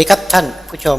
ดีครับท่านผู้ชม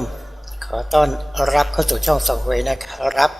ขอต้อนรับเข้าสู่ช่องสองหวยนะครับ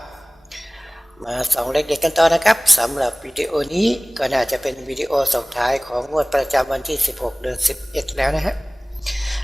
มาสองเลขเด็ดกันต่อนะครับสำหรับวิดีโอนี้ก็น่าจะเป็นวิดีโอส่งท้ายของงวดประจำวันที่ 16 เดือน 11 แล้วนะฮะ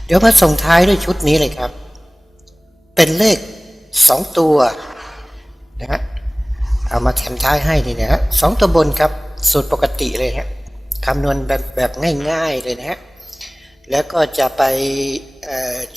เดี๋ยวมาส่งท้ายด้วยชุดนี้เลยครับ เป็นเลข 2 ตัวนะฮะเอามาแถมท้ายให้นี่นะฮะสองตัวบนครับสูตรปกติเลยฮะคำนวณแบบแบบง่าย ๆเลยนะฮะแล้วก็จะไป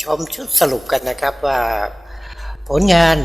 ชมชุดสรุปกันนะครับว่าผลงาน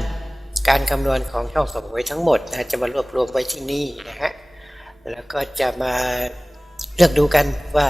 การคำนวณของช่องส่งไว้ทั้งหมดนะจะมารวบรวมไว้ที่นี่นะฮะแล้วก็จะมาเลือกดูกันว่า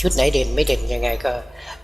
ชุดไหนเด่นไม่เด่นยังไงก็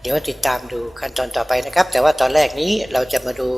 เดี๋ยวติดตามดูขั้นตอนต่อไปนะครับ แต่ว่าตอนแรกนี้เราจะมาดู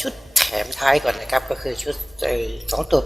ชุดแถมท้ายก่อนนะครับ ก็คือชุดเอ่อสองตัว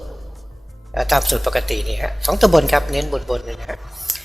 ตามสูตรปกตินี่ฮะสองตัวบนครับเน้นบนบนเลยนะฮะ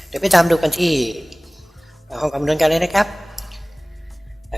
เดี๋ยวไปตามดูกันที่ห้องคำนวณกันเลยนะครับ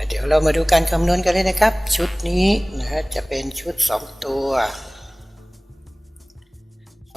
เดี๋ยวเรามาดูการคำนวณกันเลยนะครับ ชุดนี้นะฮะจะเป็นชุด 2 ตัว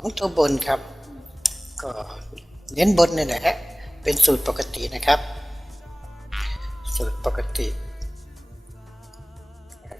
2 ตัวบนครับ ก็เน้นบนนี่แหละฮะเป็นสูตรปกตินะครับ สูตรปกติ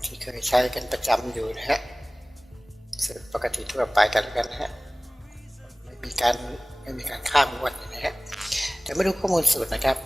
ที่เคยใช้กันประจำอยู่นะฮะสูตรปกติทั่วไปกันแล้วกันนะฮะไม่มีการไม่มีการข้ามงวดนะฮะเดี๋ยวมาดูข้อมูลสูตรนะครับ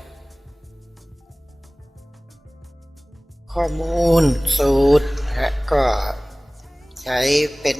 ข้อมูลสูตรนะฮะก็ใช้เป็น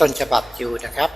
ต้นฉบับอยู่นะครับ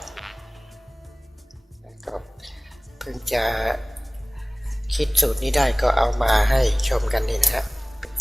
ก็เพิ่งจะคิดสูตรนี้ได้ก็เอามาให้ชมกันนี่นะฮะ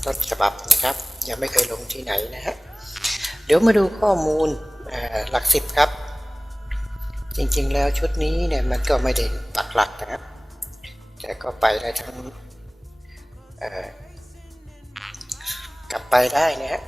ต้นฉบับนะครับ ยังไม่เคยลงที่ไหนนะฮะเดี๋ยวมาดูข้อมูลหลักสิบครับ จริงๆแล้วชุดนี้เนี่ยมันก็ไม่ได้ปักหลักนะครับ แต่ก็ไปได้ทั้ง กลับไปได้นะฮะ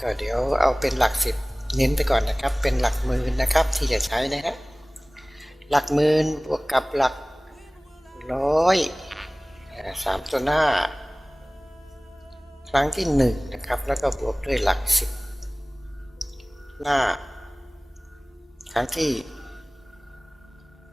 ก็เดี๋ยวเอาเป็นหลักสิบเน้นไปก่อนนะครับ เป็นหลักหมื่นนะครับ ที่จะใช้นะฮะหลักหมื่นบวกกับหลักร้อยสามตัวหน้า ครั้งที่หนึ่งนะครับ แล้วก็บวกด้วยหลักสิบหน้า ครั้งที่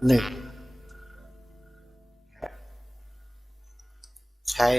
หนึ่งใช้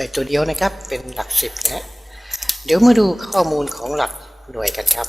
แต่ตัวเดียวนะครับเป็นหลักสิบนะเดี๋ยวมาดูข้อมูลของหลักหน่วยกันครับ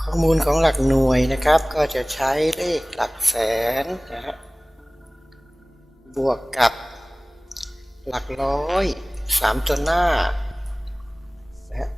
ข้อมูลของหลักหน่วยนะครับ ก็จะใช้เลขหลักแสนนะฮะบวกกับหลักร้อยสามตัวหน้านะ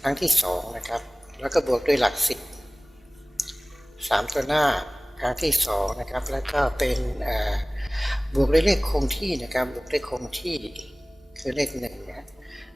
ครั้งที่สองนะครับ แล้วก็บวกด้วยหลักสิบสามตัวหน้า ครั้งที่สองนะครับ แล้วก็เป็นบวกด้วยเลขคงที่นะครับ บวกด้วยคงที่คือเลขหนึ่งนะฮะ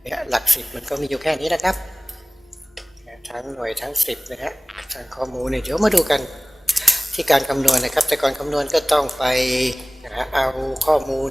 เนี่ยหลักสิบมันก็มีอยู่แค่นี้นะครับ ทั้งหน่วยทั้งสิบนะฮะทางข้อมูลเนี่ยเดี๋ยวมาดูกันที่การคำนวณนะครับ แต่ก่อนคำนวณก็ต้องไปนะเอาข้อมูล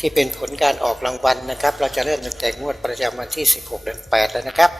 ที่เป็นผลการออกรางวัลนะครับ เราจะเริ่มตั้งแต่งวดประจำวันที่ 16 เดือน 8 แล้วนะครับ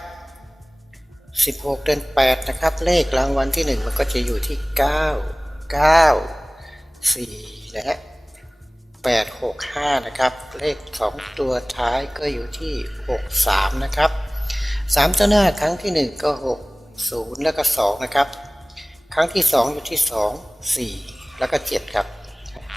16 เดือน 8 นะครับ เลขรางวัลที่ 1 มันก็จะอยู่ที่ 9 9 4นะฮะ8 6 5นะครับ เลข2ตัวท้ายก็อยู่ที่6 3นะครับ3ตัวหน้าครั้งที่1ก็6 0แล้วก็2นะครับ ครั้งที่2อยู่ที่2 4แล้วก็7ครับ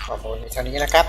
ข้อมูลในเท่านี้นะครับ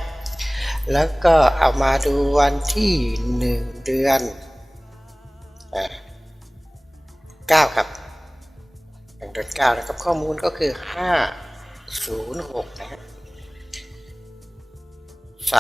แล้วก็เอามาดูวันที่1เดือนอ่า9ครับหนึ่งเดือนเก้านะครับ ข้อมูลก็คือ5 0 6นะฮะ3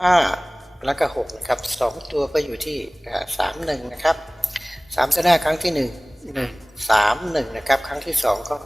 5แล้วก็6นะครับ2ตัวก็อยู่ที่สามหนึ่งนะครับ3ตัวหน้าครั้งที่1 1 3 1นะครับ ครั้งที่2ก็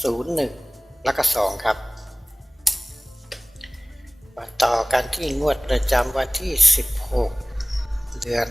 0 1แล้วก็2ครับมาต่อกันที่งวดประจำวันที่16เดือน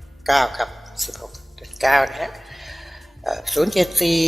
9ครับ16เดือน9นะฮะศูนย์เจ็ดสี่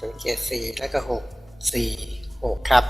ศูนย์เจ็ดสี่แล้วก็หกสี่หกครับ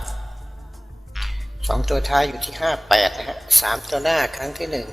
สองตัวท้ายอยู่ที่ห้าแปดนะฮะสามตัวหน้าครั้งที่หนึ่ง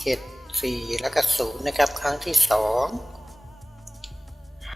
เจ็ดสี่แล้วก็ศูนย์นะครับ ครั้งที่สอง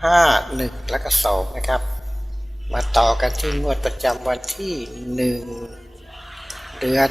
ห้าหนึ่งแล้วก็สองนะครับ มาต่อกันที่งวดประจำวันที่หนึ่งเดือน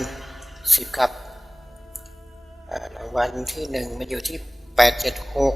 สิบครับรางวัลที่หนึ่งมันอยู่ที่แปดเจ็ดหก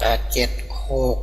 แปดเจ็ดหก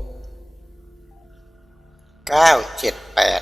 ก้าเจ็ดแปด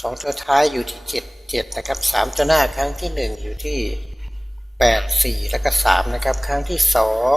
สองตัวท้ายอยู่ที่เจ็ดเจ็ดนะครับสามตัวหน้าครั้งที่หนึ่งอยู่ที่แปดสี่แล้วก็สามนะครับ ครั้งที่สอง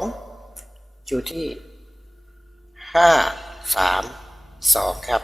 อยู่ที่ห้าสามสองครับ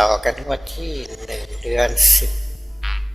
ต่อกันวันที่หนึ่งเดือนสิบ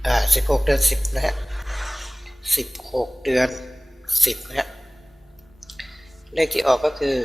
อ่าสิบหกเดือนสิบนะฮะสิบหกเดือนสิบนะฮะเลขที่ออกก็คือ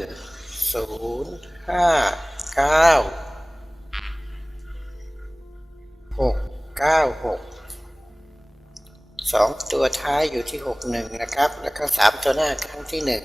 ศูนย์ ห้าเก้าหกเก้าหกสองตัวท้ายอยู่ที่หกหนึ่งนะครับ แล้วก็สามตัวหน้าครั้งที่หนึ่ง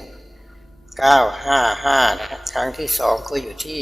เก้าห้าห้านะครครั้งที่สองก็อยู่ที่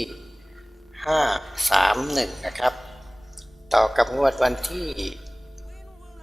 ห้าสามหนึ่งนะครับ ต่อกับงวดวันที่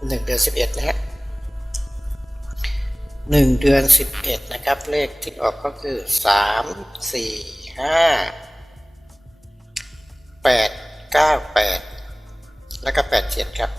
หนึ่งเดือนสิบเอ็ดนะฮะหนึ่งเดือนสิบเอ็ดนะครับ เลขที่ออกก็คือสามสี่ ห้าแปดเก้าแปดแล้วก็แปดเจ็ดครับ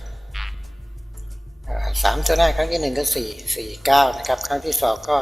สามตัวหน้าครั้งที่หนึ่งก็สี่สี่เก้านะครับ ครั้งที่สองก็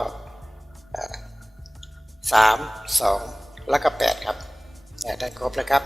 สามสองแล้วก็แปดครับอ่าได้ครบแล้วครับ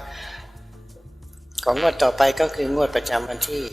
ของงวดต่อไปก็คืองวดประจำวันที่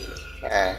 อ่า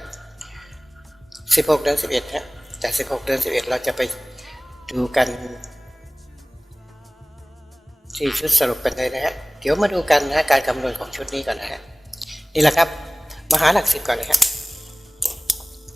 16เดือนสิบเอ็ดฮะจาก16เดือน11เราจะไปดูกัน ที่ชุดสรุปกันเลยนะฮะ เดี๋ยวมาดูกันนะฮะการคำนวณของชุดนี้ก่อนนะฮะ นี่แหละครับ มาหาหลักสิบก่อนเลยฮะ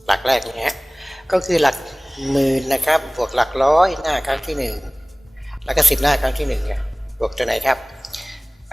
หลักแรกนี่ฮะ ก็คือหลักหมื่นนะครับ บวกหลักร้อยหน้าครั้งที่หนึ่งแล้วก็สิบหน้าครั้งที่หนึ่งเนี่ย บวกตัวไหนครับ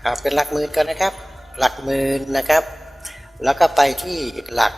อ่าเป็นหลักหมื่นก่อนนะครับ หลักหมื่นนะครับ แล้วก็ไปที่หลัก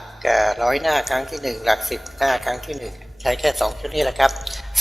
ร้อยหน้าครั้งที่หนึ่งหลักสิบหน้าครั้งที่หนึ่งใช้แค่สองชุดนี้แหละครับ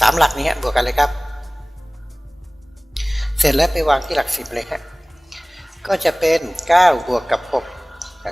สามหลักนี้ฮะบวกกันเลยครับ เสร็จแล้วไปวางที่หลักสิบเลยฮะก็จะเป็นเก้าบวกกับหก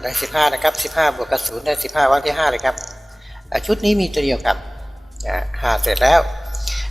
ได้สิบห้านะครับสิบห้าบวกกับศูนย์ได้สิบห้าวางที่ห้าเลยครับ ชุดนี้มีตัวเดียวกับหาเสร็จแล้ว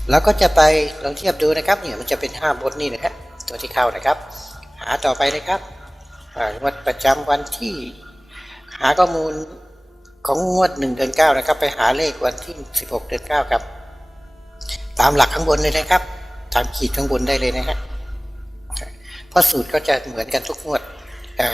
แล้วก็จะไปลองเทียบดูนะครับเนี่ยมันจะเป็นห้าบทนี่นะฮะตัวที่เข้านะครับ หาต่อไปนะครับงวดประจำวันที่ หาข้อมูลของงวดหนึ่งเดือนเก้านะครับ ไปหาเลขวันที่สิบหกเดือนเก้าครับ ตามหลักข้างบนเลยนะครับ ตามขีดข้างบนได้เลยนะฮะ เพราะสูตรก็จะเหมือนกันทุกงวดอ่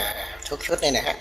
ทุกชุดเลยนะฮะ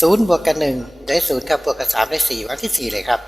ศูนย์บวกกันหนึ่งได้ศูนย์ครับบวกกันสามได้สี่วันที่สี่เลยครับ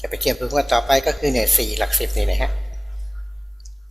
จะไปเทียบดูงวดต่อไปก็คือเนี่ยสี่หลักสิบนี่นะฮะ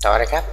ต่อเลยครับ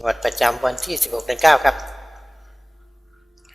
งวดประจำวันที่สิบหกเดือนเก้าครับ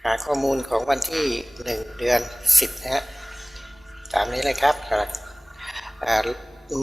หาข้อมูลของวันที่หนึ่งเดือนสิบนะฮะตามนี้เลยครับหลักอ่า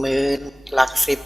หมื่นหลักสิบ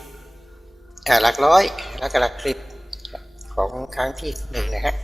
หลักร้อยแล้วก็หลักสิบ ของครั้งที่หนึ่งนะฮะ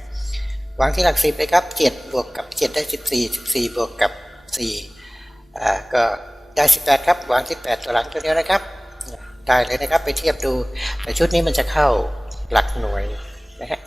วางที่หลักสิบเลยครับเจ็ดบวกกับเจ็ดได้สิบสี่สิบสี่บวกกับสี่อ่าก็ได้สิบแปดครับ วางที่แปดตัวหลังตัวเดียวนะครับ ได้เลยนะครับไปเทียบดู แต่ชุดนี้มันจะเข้าหลักหน่วยนะฮะ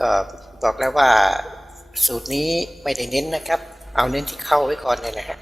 ก็บอกแล้วว่าสูตรนี้ไม่ได้เน้นนะครับ เอาเน้นที่เข้าไว้ก่อนเลยนะฮะ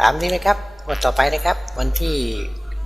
ตามนี้นะครับงวดต่อไปนะครับ วันที่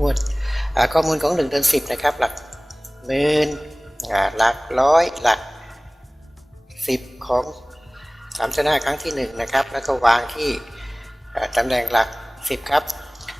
งวดข้อมูลของหนึ่งเดือนสิบนะครับ หลักหมื่น หลักร้อยหลักสิบของสามชนะครั้งที่หนึ่งนะครับ แล้วก็วางที่ตำแหน่งหลักสิบครับ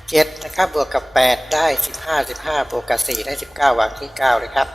เจ็ดนะครับ บวกกับแปดได้สิบห้าสิบห้าบวกกับสี่ได้สิบเก้าวางที่เก้าเลยครับ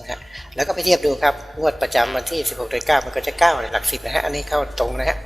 นะฮะแล้วก็ไปเทียบดูครับ งวดประจำวันที่ 16เดือน9มันก็จะ 9 ในหลัก 10 นะฮะ อันนี้เข้าตรงนะฮะ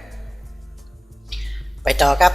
ไปต่อครับ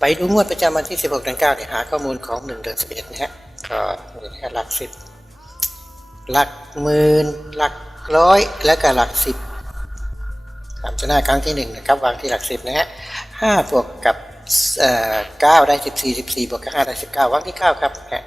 ไปดูงวดประจำวันที่ 16เดือน9เนี่ยหาข้อมูลของ 1 เดือน11นะฮะก็นี่นะฮะหลัก 10 หลักหมื่นหลักร้อยแล้วก็หลัก10ตามชนะครั้งที่1นะครับวางที่หลัก10นะฮะ5บวกกับเอ่อ9ได้14 14บสี่บวกกับ5ได้19วางที่9ครับนะฮะ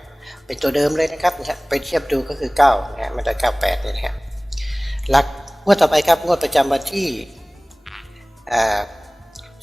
เป็นตัวเดิมเลยนะครับนะฮะไปเทียบดูก็คือ9นะฮะมันได้98เลยนะฮะหลักงวดต่อไปครับงวดประจำวันที่อ่า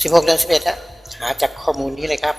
16เดือน11ฮะหาจากข้อมูลนี้เลยครับ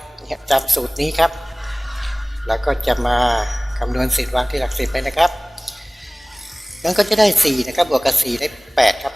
จำสูตรนี้ครับ แล้วก็จะมาคำนวณสิทธิ์วางที่หลักสิบเลยนะครับ นั้นก็จะได้ 4 นะครับ บวกกับ 4 ได้ 8 ครับ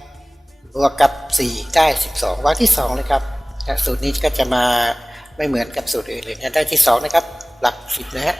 8 บวกกับ 4 ได้ 12วางที่ 2 เลยครับสูตรนี้ก็จะมาไม่เหมือนกับสูตรอื่นเลยนะได้ที่ 2 นะครับ หลัก 10 นะฮะ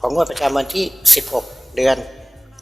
ของงวดประจำวันที่ 16 เดือน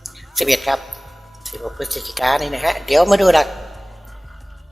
11 ครับ 16พฤศจิกายนนี่นะฮะ เดี๋ยวมาดูหลัก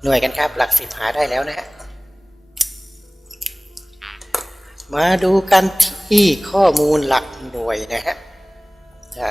หน่วยกันครับ หลัก 10 หาได้แล้วนะฮะ มาดูกันที่ข้อมูลหลักหน่วยนะฮะ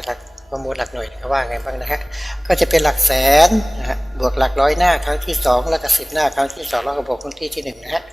หลัก ประมวลหลักหน่วยว่าไงบ้างนะฮะก็จะเป็นหลักแสนนะฮะบวกหลักร้อยหน้าครั้งที่สองแล้วก็สิบหน้าครั้งที่สองแล้วก็บวกครั้งที่ที่หนึ่งนะฮะ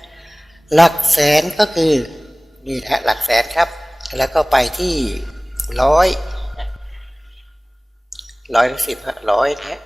หลักแสนก็คือนี่นะฮะหลักแสนครับ แล้วก็ไปที่ร้อยร้อยสิบร้อยนะฮะ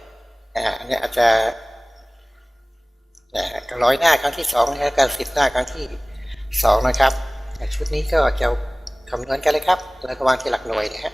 อ่าอันนี้อาจจะร้อยหน้าครั้งที่สองนะฮะกับสิบหน้าครั้งที่สองนะครับ ชุดนี้ก็จะคำนวณกันเลยครับ แล้วก็วางที่หลักหน่วยนะฮะ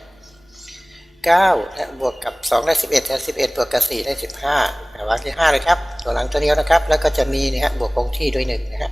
เก้านะบวกกับสองได้สิบเอ็ดสิบเอ็ดบวกกับสี่ได้สิบห้าวางที่ห้าเลยครับ ตัวหลังตัวเดียวนะครับ แล้วก็จะมีนะฮะบวกคงที่ด้วยหนึ่งนะฮะ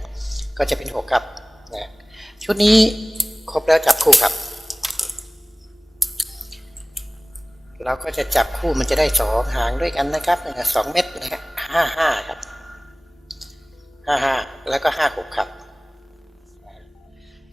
ก็จะเป็นหกครับนะชุดนี้ครบแล้วจับคู่ครับ เราก็จะจับคู่มันจะได้สองหางด้วยกันนะครับสองเม็ดนะฮะห้าห้าครับห้าห้าแล้วก็ห้าหกครับ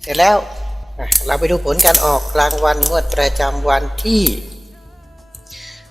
เสร็จแล้วเราไปดูผลการออกรางวัลงวดประจำวันที่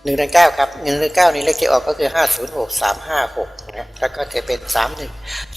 นึ่งเดือนเก้าครับหนึ่งเดือนเก้านี้เลขที่ออกก็คือห้าศูนย์หกสามห้าหกนะแล้วก็จะเป็นสามหนึ่ง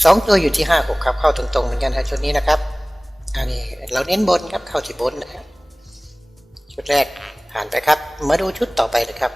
สองตัวอยู่ที่ห้าหกครับ เข้าตรงๆเหมือนกันครับชุดนี้นะครับ อันนี้เราเน้นบนครับเข้าที่บนนะครับชุดแรกผ่านไปครับ มาดูชุดต่อไปเลยครับ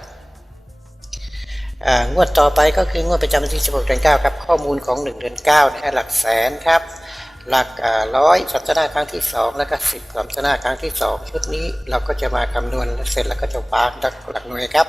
งวดต่อไปก็คืองวดประจำวันที่ 16 เดือน 9 ครับ ข้อมูลของ 1 เดือน 9 นะฮะหลักแสนครับ หลักร้อยสัปดาห์ครั้งที่ 2 แล้วก็ 10สัปดาห์ครั้งที่ 2 ชุดนี้เราก็จะมาคำนวณเสร็จแล้วก็จะวางหลักหลักหน่วยครับ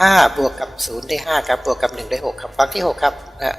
5 บวกกับ 0 ได้ 5 ครับ บวกกับ 1 ได้ 6 ครับ ฟังที่ 6 ครับนะ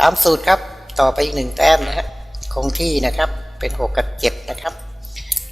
ตามสูตรครับ ต่อไปอีก 1 แต้มนะฮะ คงที่นะครับ เป็น 6 กับ 7 นะครับ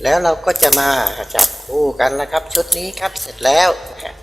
แล้วเราก็จะมาจับคู่กันนะครับ ชุดนี้ครับ เสร็จแล้วนะฮะ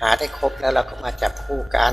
หาได้ครบแล้วเราก็มาจับคู่กัน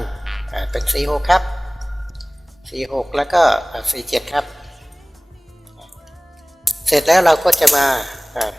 เป็น 4 6 ครับ 4 6 แล้วก็ 4 7 ครับ เสร็จแล้วเราก็จะมา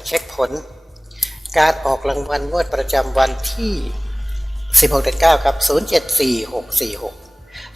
เช็คผลการออกรางวัลงวดประจำวันที่ 16เดือน9ครับ 074646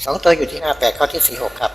2 ตัวอยู่ที่ 58ข้อที่ 46 ครับ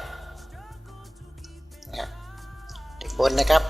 ติดบนนะครับ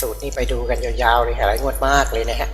สูตรนี้ไปดูกันยาวๆเลยหลายงวดมากเลยนะฮะ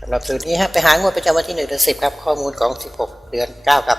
สำหรับสูตรนี้ฮะไปหางวดประจำวันที่1เดือน10 ครับ ข้อมูลของ 16 เดือน 9 ครับ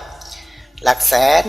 หลักแสน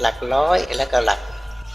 หลักร้อยแล้วก็หลัก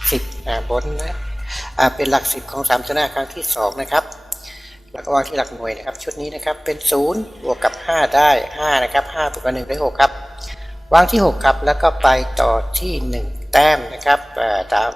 10บนนะเป็นหลักสิบของสามชนะครั้งที่สองนะครับ แล้วก็วางที่หลักหน่วยนะครับ ชุดนี้นะครับเป็นศูนย์บวกกับห้าได้ห้านะครับห้าบวกกับหนึ่งได้หกครับ วางที่หกครับ แล้วก็ไปต่อที่หนึ่งแต้มนะครับตาม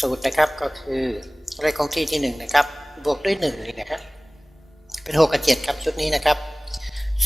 สูตรนะครับก็คือเลขคงที่ที่หนึ่งนะครับ บวกด้วยหนึ่งนี่นะครับเป็นหกกับเจ็ดครับชุดนี้นะครับ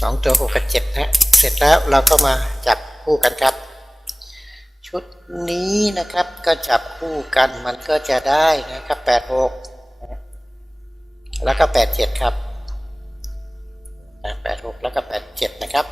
สองตัวหกกับเจ็ดนะ เสร็จแล้วเราก็มาจับคู่กันครับ ชุดนี้นะครับก็จับคู่กันมันก็จะได้นะครับแปดหก แล้วก็แปดเจ็ดครับแปดหกแล้วก็แปดเจ็ดนะครับ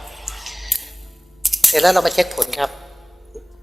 เสร็จแล้วเรามาเช็คผลครับ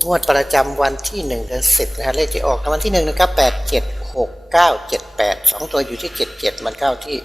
งวดประจำวันที่หนึ่งเดือนสิบนะฮะเลขที่ออกวัลที่หนึ่งนะครับแปดเจ็ดหกเก้าเจ็ดแปดสองตัวอยู่ที่เจ็ดเจ็ดมันเข้าที่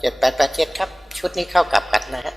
เจ็ดแปดแปดเจ็ดครับ ชุดนี้เข้ากับกันนะฮะ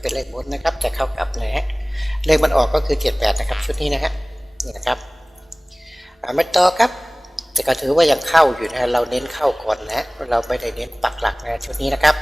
เป็นเลขบนนะครับจะเข้ากับนะฮะเลขมันออกก็คือเจ็ดแปดนะครับ ชุดนี้นะฮะนี่นะครับมาต่อครับ แต่ก็ถือว่ายังเข้าอยู่นะเราเน้นเข้าก่อนนะเราไม่ได้เน้นปักหลักนะชุดนี้นะครับ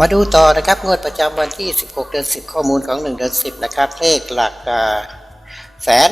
มาดูต่อนะครับงวดประจำวันที่ 16 เดือน 10 ข้อมูลของ 1 เดือน 10 นะครับ เลขหลักแสน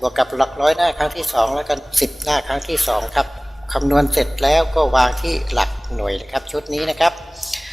บวกกับหลักร้อยหน้าครั้งที่ 2 แล้วกัน 10 หน้าครั้งที่ 2 ครับคำนวณเสร็จแล้วก็วางที่หลักหน่วยนะครับชุดนี้นะครับ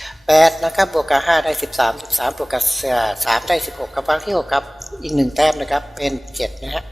8นะครับบวกกับ 5 ได้ 13 13บวกกับ3ได้ 16กับวางที่ 6 ครับ อีก 1 แต้มนะครับเป็น 7 นะฮะ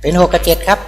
เป็นหกกับเจ็ดครับ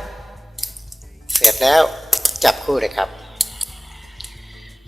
เสร็จแล้วจับคู่เลยครับ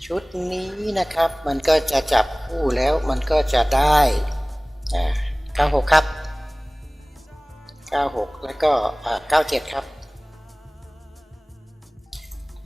ชุดนี้นะครับมันก็จะจับคู่แล้วมันก็จะได้เก้าหกครับเก้าหกแล้วก็เก้าเจ็ดครับ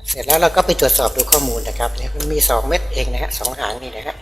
เสร็จแล้วเราก็ไปตรวจสอบดูข้อมูลนะครับเนี่ยมันมีสองเม็ดเองนะฮะสองหางนี่นะฮะ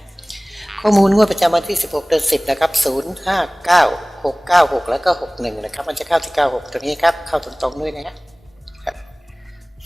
ข้อมูลงวดประจำวันที่ 16 เดือน 10 นะครับ 059 696 แล้วก็ 61 นะครับ มันจะเข้าที่ 96 ตัวนี้ครับ เข้าตรงๆด้วยนะฮะ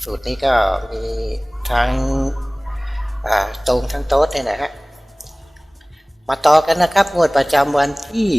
สูตรนี้ก็มีทั้งตรงทั้งโต๊ดเลยนะฮะ มาต่อกันนะครับ งวดประจำวันที่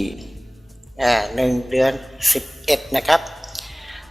หนึ่งเดือน 11 นะครับ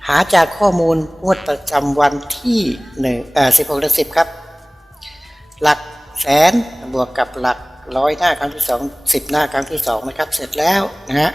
หาจากข้อมูลงวดประจำวันที่1 16เดือน10 ครับ หลักแสนบวกกับหลัก ร้อยหน้าครั้งที่สองสิบหน้าครั้งที่สองนะครับเสร็จแล้วนะฮะ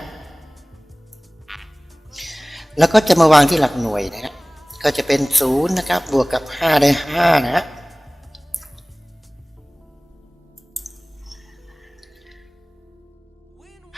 แล้วก็จะมาวางที่หลักหน่วยนะฮะก็จะเป็นศูนย์นะครับบวกกับห้าได้ห้านะฮะ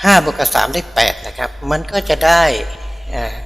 ห้าบวกกับสามได้แปดนะครับ มันก็จะได้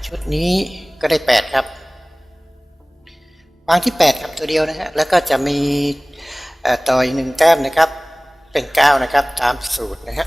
ชุดนี้ก็ได้แปดครับวางที่แปดครับตัวเดียวนะฮะแล้วก็จะมีต่ออีกหนึ่งแต้มนะครับ เป็น 9 นะครับ ตามสูตรนะฮะ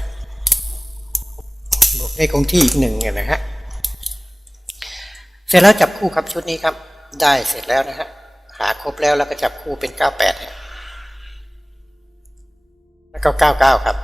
บวกใด้คงที่อีกหนึ่งเนี่ยนะฮะเสร็จแล้วจับคู่ครับชุดนี้ครับ ได้เสร็จแล้วนะฮะหาครบแล้วแล้วก็จับคู่เป็น 98ฮะแล้วก็99 ครับ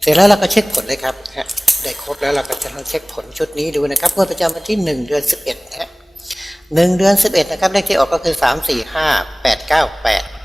เสร็จแล้วเราก็เช็คผลเลยครับฮะได้ครบแล้วเราก็จะลองเช็คผลชุดนี้ดูนะครับงวดประจำวันที่ 1 เดือน 11ฮะ1เดือน 11 นะครับเลขที่ออกก็คือ 3 4 5 8 9 8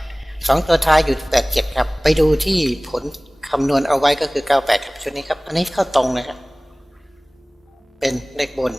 สองตัวท้ายอยู่แปดเจ็ดครับ ไปดูที่ผลคำนวณเอาไว้ก็คือเก้าแปดครับชุดนี้ครับ อันนี้เข้าตรงนะฮะเป็นเลขบน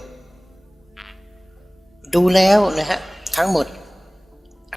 ดูแล้วนะฮะทั้งหมด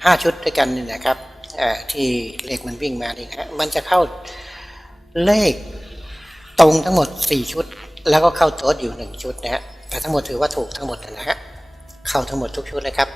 ห้าชุดด้วยกันนี่นะครับที่เลขมันวิ่งมานี่นะฮะมันจะเข้าเลขตรงทั้งหมดสี่ชุด แล้วก็เข้าโต๊ดอยู่หนึ่งชุดนะฮะแต่ทั้งหมดถือว่าถูกทั้งหมดนะฮะเข้าทั้งหมดทุกชุดเลยครับ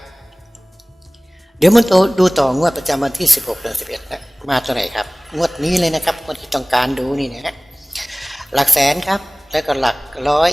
เดี๋ยวมันโตดูต่องวดประจำวันที่ 16เดือน11นะมาตัวไหนครับ งวดนี้เลยนะครับงวดที่ต้องการดูนี่นะฮะหลักแสนครับ แล้วก็หลักร้อย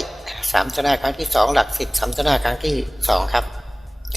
สามตัวหน้าครั้งที่สองหลักสิบสามตัวหน้าครั้งที่สองครับ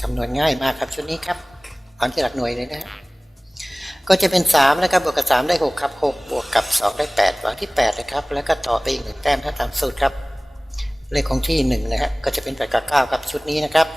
คำนวณง่ายมากครับชุดนี้ครับเอาที่หลักหน่วยเลยนะฮะก็จะเป็นสามนะครับบวกกับสามได้หกครับหกบวกกับสองได้แปดวางที่แปดนะครับ แล้วก็ต่อไปอีกหนึ่งแต้มถ้าตามสูตรครับเลขของที่หนึ่งนะฮะก็จะเป็นแปดกับเก้าครับชุดนี้นะครับ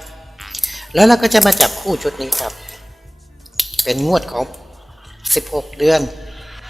แล้วเราก็จะมาจับคู่ชุดนี้ครับ เป็นงวดของ 16 เดือน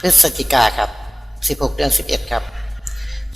พฤศจิกาครับ 16 เดือน 11 ครับ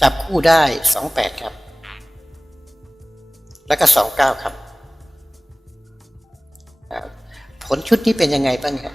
จับคู่ได้ 28 ครับ แล้วก็ 29 ครับ ผลชุดนี้เป็นยังไงบ้างครับ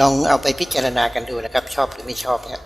ลองเอาไปพิจารณากันดูนะครับ ชอบหรือไม่ชอบนะครับ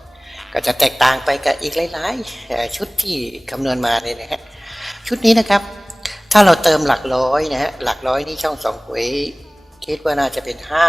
ก็จะแตกต่างไปกับอีกหลายๆ ชุดที่คำนวณมาเลยนะฮะชุดนี้นะครับ ถ้าเราเติมหลักร้อยนะฮะหลักร้อยนี่ช่องสองหวย คิดว่าน่าจะเป็นห้า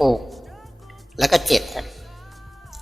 หกแล้วก็เจ็ดนะ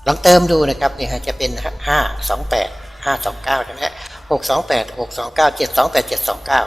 ลองเติมดูนะครับเนี่ยฮะจะเป็นห้าสองแปดห้าสองเก้าใช่ไหมฮะหกสองแปดหกสองเก้าเจ็ดสองแปดเจ็ดสองเก้า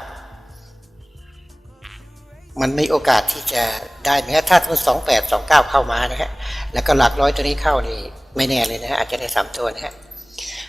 มันมีโอกาสที่จะได้ไหมฮะถ้าสองแปดสองเก้าเข้ามานะฮะแล้วก็หลักร้อยตัวนี้เข้านี่ไม่แน่เลยนะฮะอาจจะได้สามตัวนะฮะ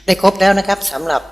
ได้ครบแล้วนะครับสำหรับ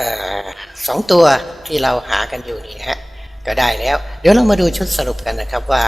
ออสองตัวที่เราหากันอยู่นี่นะฮะ ก็ได้แล้ว เดี๋ยวเรามาดูชุดสรุปกันนะครับว่า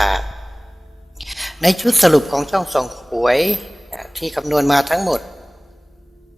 ในชุดสรุปของช่องส่องหวยที่คำนวณมาทั้งหมด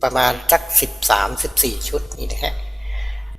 ประมาณสักสิบสามสิบสี่ชุดนี่นะฮะ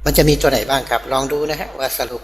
มันจะมีตัวไหนบ้างครับ ลองดูนะฮะว่าสรุป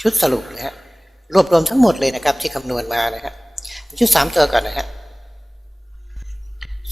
ชุดสรุปนะฮะรวบรวมทั้งหมดเลยนะครับ ที่คำนวณมานะฮะชุดสามตัวก่อนนะฮะ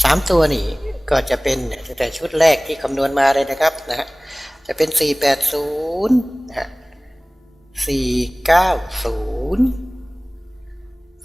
สามตัวนี่ก็จะเป็นตั้งแต่ชุดแรกที่คำนวณมาเลยนะครับนะฮะจะเป็นสี่แปดศูนย์นะฮะ สี่เก้าศูนย์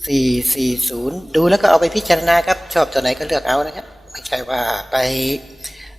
สี่สี่ศูนย์ดูแล้วก็เอาไปพิจารณาครับ ชอบตัวไหนก็เลือกเอานะครับ ไม่ใช่ว่าไป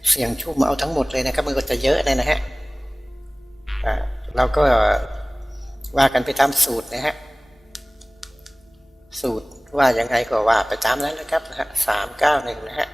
เสี่ยงชุ่มเอาทั้งหมดเลยนะครับ มันก็จะเยอะเลยนะฮะเราก็ว่ากันไปตามสูตรนะฮะ สูตรว่ายังไงก็ว่าไปตามนั้นนะครับนะฮะสามเก้าหนึ่งนะฮะ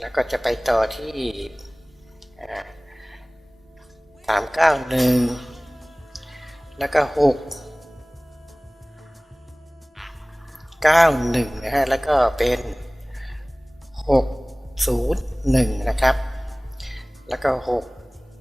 แล้วก็จะไปต่อที่ สามเก้าหนึ่งแล้วก็หกเก้าหนึ่งนะฮะแล้วก็เป็นหกศูนย์หนึ่งนะครับ แล้วก็หก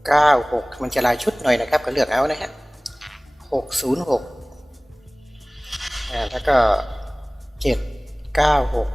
เก้าหกมันจะลายชุดหน่อยนะครับ ก็เลือกเอานะฮะหกศูนย์หกอ่าแล้วก็เจ็ดเก้าหก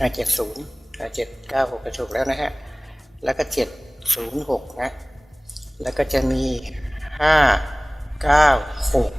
อ่าเจ็ดศูนย์อ่าเจ็ดเก้าหกกระถูกแล้วนะฮะแล้วก็เจ็ดศูนย์หกนะ แล้วก็จะมีห้าเก้าหก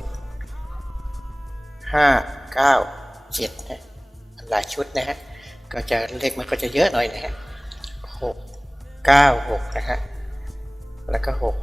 ห้าเก้าเจ็ดนะหลายชุดนะฮะก็จะเลขมันก็จะเยอะหน่อยนะฮะหกเก้าหกนะฮะแล้วก็หก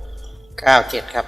เก้าเจ็ดครับ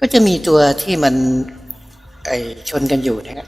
ก็จะมีตัวที่มันไอชนกันอยู่นะฮะ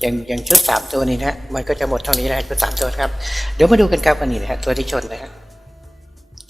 อย่างอย่างชุดสามตัวนี้นะฮะมันก็จะหมดเท่านี้นะฮะชุดสามตัวครับ เดี๋ยวมาดูกันครับอันนี้นะฮะตัวที่ชนนะฮะ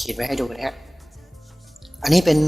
ขีดไว้ให้ดูนะฮะ อันนี้เป็น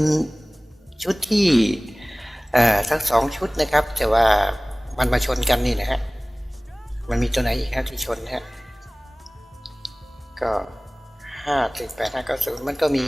ชุดที่ทั้งสองชุดนะครับ แต่ว่ามันมาชนกันนี่นะฮะมันมีตัวไหนอีกครับที่ชนฮะก็ห้าถึงแปดห้าเก้าศูนย์มันก็มี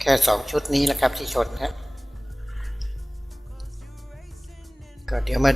แค่สองชุดนี้แหละครับที่ชนนะฮะก็เดี๋ยวมา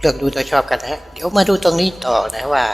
เลือกดูตัวชอบกันนะฮะเดี๋ยวมาดูตรงนี้ต่อนะว่า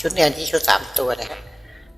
ชุดเนี้ยที่ชุดสามตัวนะฮะ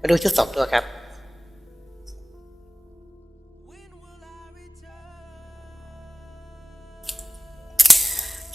มาดูชุดสองตัวครับ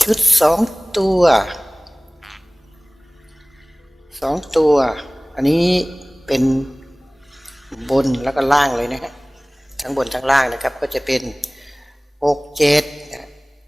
ชุดสองตัวสองตัว อันนี้เป็นบนแล้วก็ล่างเลยนะฮะทั้งบนทั้งล่างนะครับ ก็จะเป็นหกเจ็ด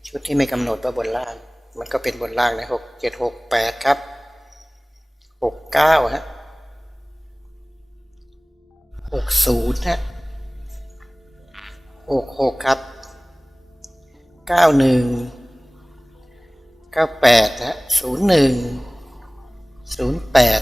ชุดที่ไม่กำหนดว่าบนล่าง มันก็เป็นบนล่างนะหกเจ็ดหกแปดครับหกเก้าฮะหกศูนย์ฮะหกหกครับเก้าหนึ่ง เก้าแปดนะศูนย์หนึ่งศูนย์แปด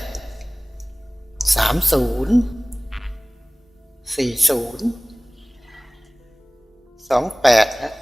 สามศูนย์สี่ศูนย์สองแปดนะ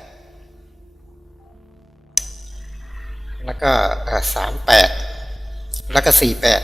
แล้วก็สามแปดแล้วก็สี่แปด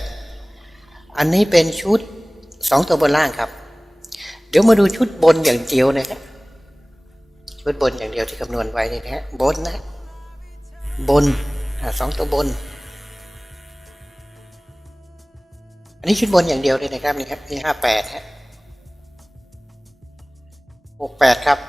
อันนี้เป็นชุดสองตัวบนล่างครับ เดี๋ยวมาดูชุดบนอย่างเดียวนะครับชุดบนอย่างเดียวที่คำนวณไว้นี่นะฮะบนนะ บน สองตัวบน อันนี้ชุดบนอย่างเดียวเลยนะครับนี่ครับนี่ห้าแปดฮะหกแปดครับ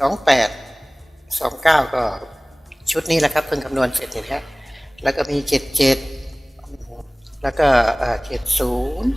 สองแปดสองเก้าก็ชุดนี้แหละครับเพิ่งคำนวณเสร็จนี่นฮะแล้วก็มีเจ็ดเจ็ดแล้วก็เจ็ดศูนย์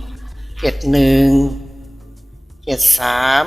เจ็ดหนึ่งเจ็ดสาม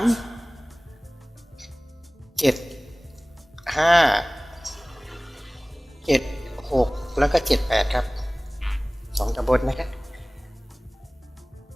เจ็ดห้า เจ็ดหกแล้วก็เจ็ดแปดครับสองตำบลนะครับ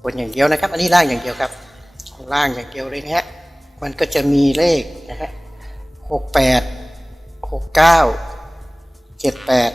บนอย่างเดียวนะครับ อันนี้ล่างอย่างเดียวครับล่างอย่างเดียวเลยนะฮะมันก็จะมีเลขนะฮะหกแปดหกเก้าเจ็ดแปด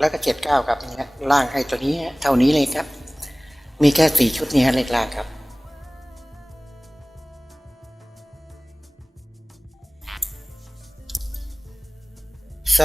แล้วก็เจ็ดเก้าครับนี่ฮะล่างให้ตัวนี้เท่านี้เลยครับ มีแค่สี่ชุดนี้ฮะเลขล่างครับ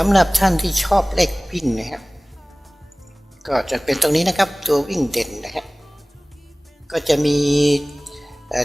ำหรับท่านที่ชอบเลขวิ่งนะครับ ก็จะเป็นตรงนี้นะครับตัววิ่งเด่นนะฮะก็จะมี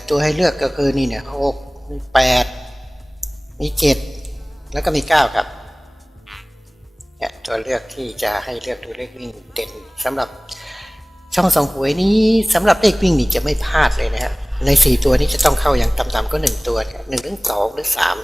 ตัวให้เลือกก็คือนี่เนี่ยหกมีแปดมีเจ็ดแล้วก็มีเก้าครับเนี่ยตัวเลือกที่จะให้เลือกดูเลขวิ่งเด่นสำหรับช่องสองหวยนี้สำหรับเลขวิ่งนี่จะไม่พลาดเลยนะฮะในสี่ตัวนี้จะต้องเข้าอย่างต่ำๆก็หนึ่งตัวหนึ่งถึงสองหรือสาม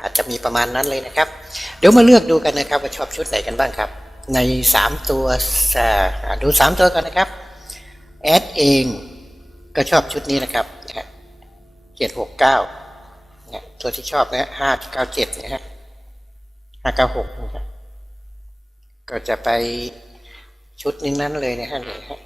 อาจจะมีประมาณนั้นเลยนะครับ เดี๋ยวมาเลือกดูกันนะครับ ว่าชอบชุดไหนกันบ้างครับ ในสามตัวดูสามตัวกันนะครับแอดเองก็ชอบชุดนี้นะครับเจ็ดหกเก้าเนี่ยตัวที่ชอบนะห้าเก้าเจ็ดนะฮะห้าเก้าหกนะครับก็จะไปชุดนี้นั้นเลยนะฮะเนี่ยฮะ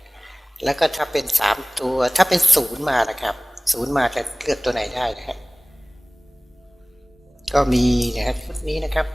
แล้วก็ถ้าเป็นสามตัวถ้าเป็นศูนย์มานะครับศูนย์มาจะเลือกตัวไหนได้นะฮะ ก็มีนะฮะชุดนี้นะครับ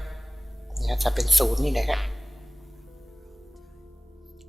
นะฮะถ้าเป็นศูนย์นี่นะฮะ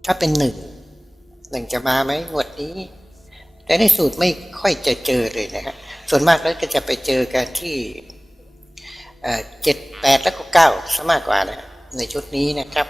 ถ้าเป็นหนึ่งหนึ่งจะมาไหมงวดนี้ แต่ในสูตรไม่ค่อยจะเจอเลยนะฮะส่วนมากแล้วก็จะไปเจอกันที่เจ็ดแปดแล้วก็เก้าซะมากกว่านะในชุดนี้นะครับ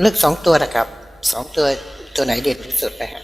เลือกสองตัวนะครับสองตัวตัวไหนเด่นที่สุดนะฮะ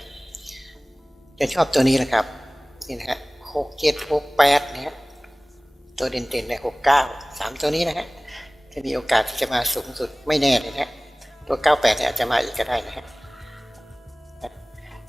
จะชอบตัวนี้นะครับนี่นะฮะหกเจ็ดหกแปดนะฮะ ตัวเด่นๆในหกเก้าสามตัวนี้นะฮะจะมีโอกาสที่จะมาสูงสุดไม่แน่เลยนะฮะตัวเก้าแปดเนี่ยอาจจะมาอีกก็ได้นะฮะ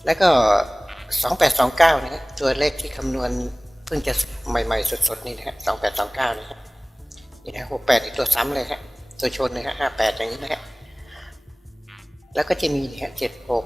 แล้วก็สองแปดสองเก้านะฮะตัวเลขที่คำนวณเพิ่งจะใหม่ๆสดๆนี่นะฮะสองแปดสองเก้านะฮะนี่นะหกแปดอีกตัวซ้ำเลยฮะตัวชนเลยฮะห้าแปดอย่างนี้นะฮะแล้วก็จะมีนี่ฮะเจ็ดหก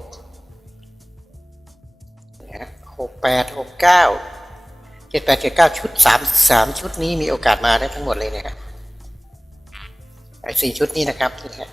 นะฮะหกแปดหกเก้า เจ็ดแปดเจ็ดเก้าชุดสามสามชุดนี้มีโอกาสมาได้ทั้งหมดเลยนะฮะไอ้สี่ชุดนี้นะครับนี่ฮะ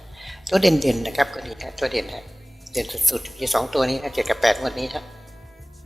ตัวเด่นๆนะครับก็นี่นะตัวเด่นฮะเด่นสุดๆมีสองตัวนี้นะเจ็ดกับแปดวันนี้ครับ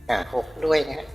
อ่าหกด้วยนะฮะ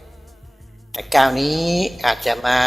แต่เก้านี้อาจจะมา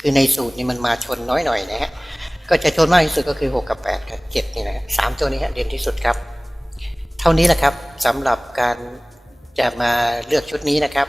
คือในสูตรนี่มันมาชนน้อยหน่อยนะฮะก็จะชนมากที่สุดก็คือหกกับแปดกับเจ็ดนี่นะฮะสามตัวนี้ฮะเด่นที่สุดครับ เท่านี้แหละครับสำหรับการจะมาเลือกชุดนี้นะครับ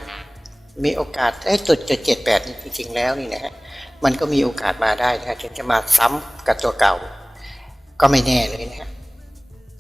มีโอกาสไอ้จุดจุดเจ็ดแปดนี่จริงๆแล้วนี่นะฮะมันก็มีโอกาสมาได้นะฮะถึงจะมาซ้ำกับตัวเก่า ก็ไม่แน่เลยนะฮะ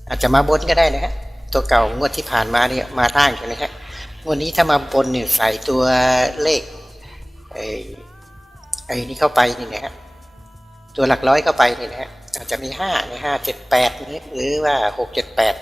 อาจจะมาบนก็ได้นะฮะตัวเก่างวดที่ผ่านมาเนี่ยมาล่างใช่ไหมฮะงวดนี้ถ้ามาบนเนี่ยใส่ตัวเลขไอ้ไอ้นี่เข้าไปนี่นะฮะตัวหลักร้อยเข้าไปนี่นะฮะอาจจะมีห้าในห้าเจ็ดแปดหรือว่าหกเจ็ดแปด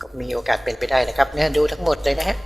ก็มีโอกาสเป็นไปได้นะครับ เนี่ยดูทั้งหมดเลยนะฮะ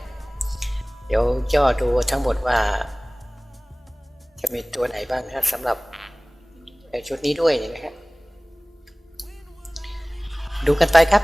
เดี๋ยวย่อดูทั้งหมดว่า จะมีตัวไหนบ้างนะครับสำหรับในชุดนี้ด้วยนี่นะฮะดูกันไปครับ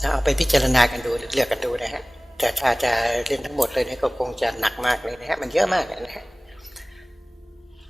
เอาไปพิจารณากันดูเลือกกันดูนะฮะแต่ถ้าจะเล่นทั้งหมดเลยนี่ก็คงจะหนักมากเลยนะฮะมันเยอะมากนะฮะ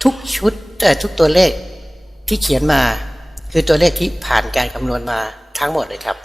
ทุกชุดแต่ทุกตัวเลขที่เขียนมา คือตัวเลขที่ผ่านการคำนวณมาทั้งหมดเลยครับ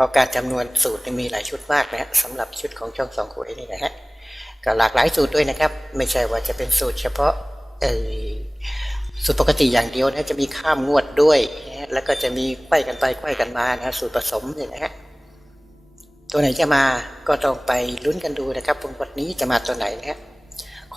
พราะการจำนวนสูตรมีหลายชุดมากนะฮะสำหรับชุดของช่องสองขวดนี่นะฮะก็หลากหลายสูตรด้วยนะครับ ไม่ใช่ว่าจะเป็นสูตรเฉพาะเออสูตรปกติอย่างเดียวนะจะมีข้ามงวดด้วยแล้วก็จะมีไขว้กันไปไขว้กันมานะฮะสูตรผสมเนี่ยนะฮะตัวไหนจะมาก็ต้องไปลุ้นกันดูนะครับวันนี้จะมาตัวไหนนะฮะ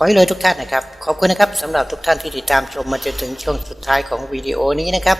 อให้เลยทุกท่านนะครับ ขอบคุณนะครับสำหรับทุกท่านที่ติดตามชมมาจนถึงช่วงสุดท้ายของวิดีโอนี้นะครับ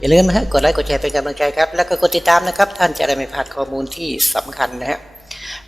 อย่าลืมนะฮะกดไลค์กดแชร์เป็นกำลังใจครับ แล้วก็กดติดตามนะครับ ท่านจะได้ไม่พลาดข้อมูลที่สำคัญนะฮะ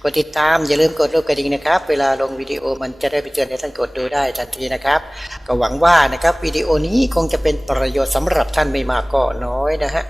กดติดตามอย่าลืมกดรูปกระดิ่งนะครับ เวลาลงวิดีโอมันจะได้ไปเจอในท่านกดดูได้ทันทีนะครับ ก็หวังว่านะครับวิดีโอนี้คงจะเป็นประโยชน์สำหรับท่านไม่มากก็น้อยนะฮะ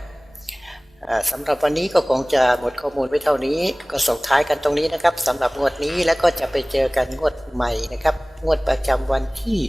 สำหรับวันนี้ก็คงจะหมดข้อมูลไว้เท่านี้ ก็ส่งท้ายกันตรงนี้นะครับสำหรับงวดนี้แล้วก็จะไปเจอกันงวดใหม่นะครับ งวดประจำวันที่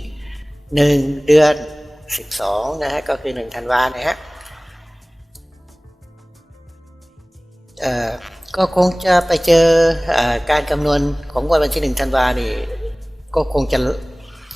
1 เดือน 12 นะฮะก็คือ 1 ธันวานะฮะก็คงจะไปเจออการคำนวณของงวดวันที่ 1 ธันวานี่ก็คงจะ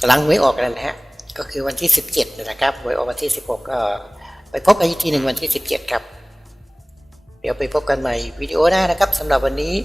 หลังหวยออกกันนะฮะก็คือวันที่ 17นะครับหวยออกวันที่ 16 ก็ไปพบกันอีกทีหนึ่งวันที่ 17 ครับ เดี๋ยวไปพบกันใหม่วิดีโอหน้านะครับสำหรับวันนี้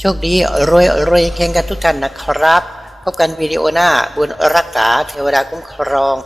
โชคดีรวยรวยเฮงกันทุกท่านนะครับ พบกันวิดีโอหน้าบุญรักษาเทวดาคุ้มครอง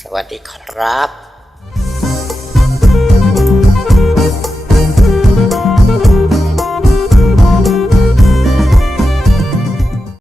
สวัสดีครับ